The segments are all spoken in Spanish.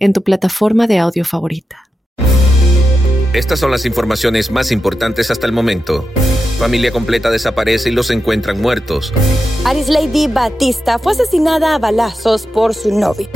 en tu plataforma de audio favorita. Estas son las informaciones más importantes hasta el momento. Familia completa desaparece y los encuentran muertos. Aris Lady Batista fue asesinada a balazos por su novio.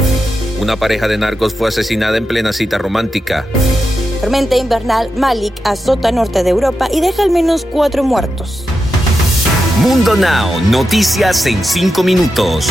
Una pareja de narcos fue asesinada en plena cita romántica. Tormenta invernal Malik azota norte de Europa y deja al menos cuatro muertos. Mundo Now, noticias en cinco minutos.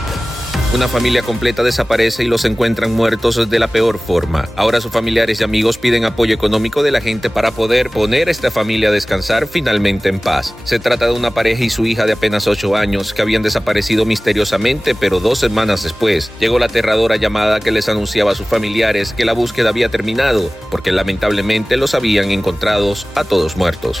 Una familia completa desaparece y los encuentran muertos de la peor forma. Ahora sus familiares y amigos piden apoyo económico de la gente para poder poner a esta familia a descansar finalmente en paz. Se trata de una pareja y su hija de apenas 8 años que habían desaparecido misteriosamente, pero dos semanas después llegó la aterradora llamada que les anunciaba a sus familiares que la búsqueda había terminado, porque lamentablemente los habían encontrados a todos muertos.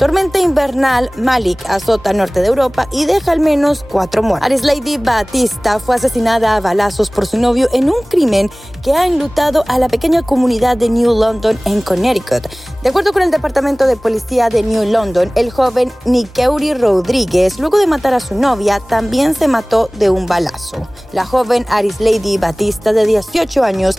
Tormenta invernal Malik azota norte de Europa y deja al menos cuatro muertos. Aris Lady Batista fue asesinada a balazos por su novio en un crimen que ha enlutado a la pequeña comunidad de New London en Connecticut. De acuerdo con el Departamento de Policía de New London, el joven Nikeuri Rodríguez, luego de matar a su novia, también se mató de un balazo. La joven Aris Lady Batista, de 18 años,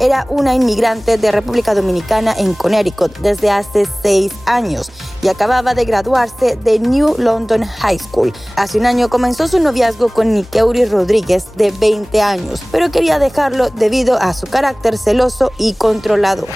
era una inmigrante de República Dominicana en Connecticut desde hace seis años y acababa de graduarse de New London High School. Hace un año comenzó su noviazgo con Nikeuri Rodríguez, de 20 años, pero quería dejarlo debido a su carácter celoso y controlador.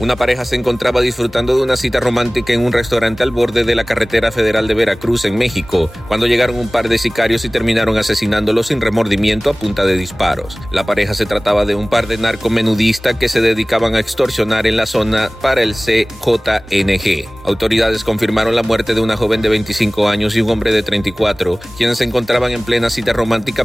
Una pareja se encontraba disfrutando de una cita romántica en un restaurante al borde de la carretera federal de Veracruz en México, cuando llegaron un par de sicarios y terminaron asesinándolos sin remordimiento a punta de disparos. La pareja se trataba de un par de narcomenudistas que se dedicaban a extorsionar en la zona para el CJNG. Autoridades confirmaron la muerte de una joven de 25 años y un hombre de 34, quienes se encontraban en plena cita romántica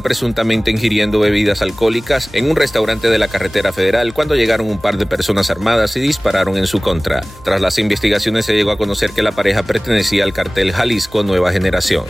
presuntamente ingiriendo bebidas alcohólicas en un restaurante de la carretera federal cuando llegaron un par de personas armadas y en su contra. Tras las investigaciones se llegó a conocer que la pareja pertenecía al cartel Jalisco Nueva Generación.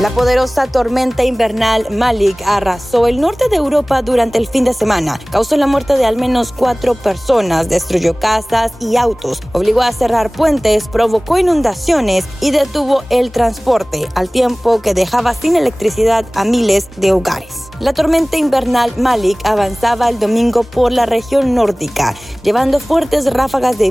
La poderosa tormenta invernal Malik arrasó el norte de Europa durante el fin de semana. Causó la muerte de al menos cuatro personas, destruyó casas y autos, obligó a cerrar puentes, provocó inundaciones y detuvo el transporte, al tiempo que dejaba sin electricidad a miles de hogares. La tormenta invernal Malik avanzaba el domingo por la región nórdica, llevando fuertes ráfagas de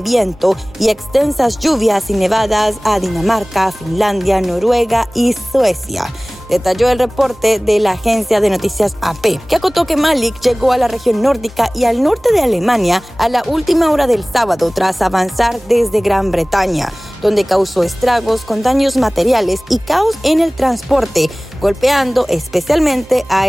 viento y extensas lluvias y nevadas a Dinamarca, Finlandia, Noruega y Suecia detalló el reporte de la agencia de noticias AP, que acotó que Malik llegó a la región nórdica y al norte de Alemania a la última hora del sábado tras avanzar desde Gran Bretaña, donde causó estragos con daños materiales y caos en el transporte, golpeando especialmente a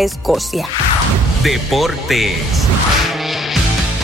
Escocia. Deportes.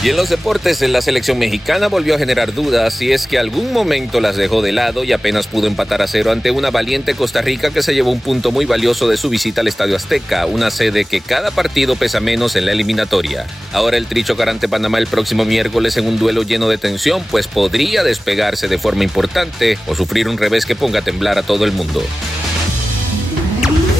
Y en los deportes, la selección mexicana volvió a generar dudas si es que algún momento las dejó de lado y apenas pudo empatar a cero ante una valiente Costa Rica que se llevó un punto muy valioso de su visita al Estadio Azteca, una sede que cada partido pesa menos en la eliminatoria. Ahora el Tricho ante Panamá el próximo miércoles en un duelo lleno de tensión, pues podría despegarse de forma importante o sufrir un revés que ponga a temblar a todo el mundo.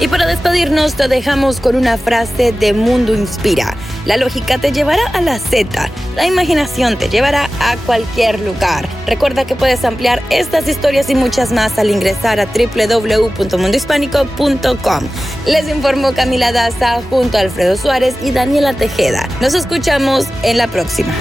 Y para despedirnos te dejamos con una frase de Mundo Inspira. La lógica te llevará a la Z, la imaginación te llevará a cualquier lugar. Recuerda que puedes ampliar estas historias y muchas más al ingresar a www.mundohispánico.com. Les informó Camila Daza junto a Alfredo Suárez y Daniela Tejeda. Nos escuchamos en la próxima.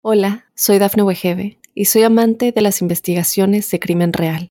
Hola, soy Dafne Wegebe y soy amante de las investigaciones de crimen real.